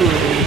Ooh.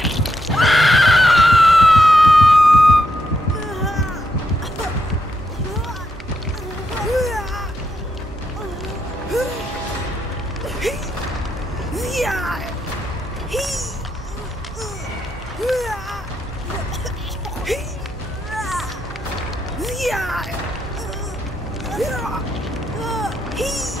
Yeah!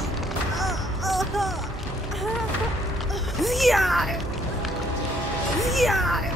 Yeah!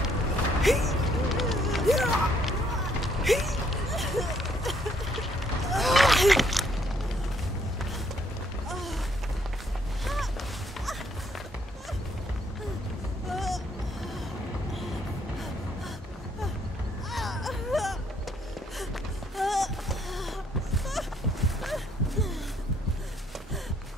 Yeah!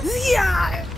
Huh?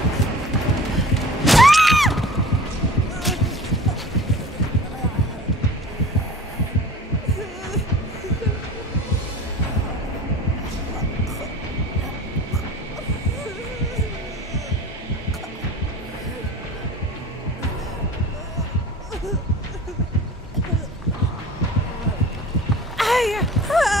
way!